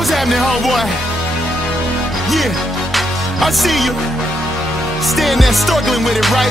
What's happening, homeboy? Yeah, I see you. Staying there struggling with it, right?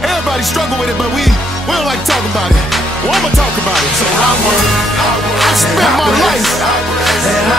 Everybody struggle with it, but we, we don't like to talk about it. Well, I'ma talk about it. So I work, I spent my life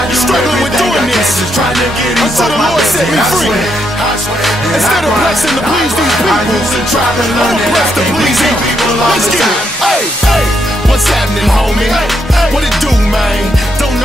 I struggling with doing this until the Lord set me free. Instead of blessing to please these people, I'ma bless to please Him. Let's get it. Hey, hey, what's happening, homie?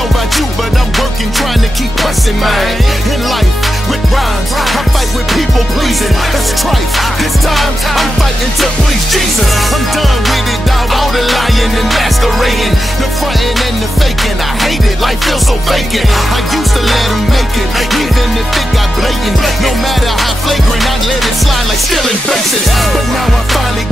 Know about you, but I'm working, trying to keep pressing, man. In life, with rhymes, I fight with people pleasing. That's trife. This time, I'm fighting to please Jesus. I'm done with it, dog. All the lying and masquerading, the fronting and the faking. I hate it. Life feels so vacant. I used to let them make it, even if it got blatant. No matter how flagrant, I let it slide like stealing faces. But now I finally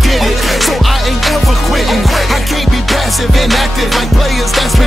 get it, so I ain't ever quitting. I can't be passive and active like players that's.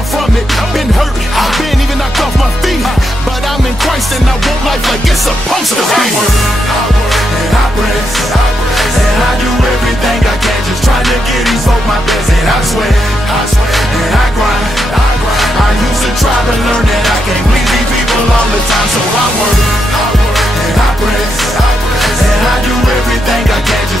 Far from it,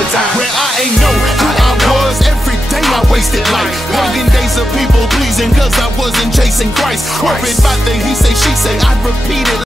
people the time. Where I ain't know who I was every day I wasted life. Working days of people pleasing cause I wasn't chasing Christ. Worried about the he say, she say, I repeat it.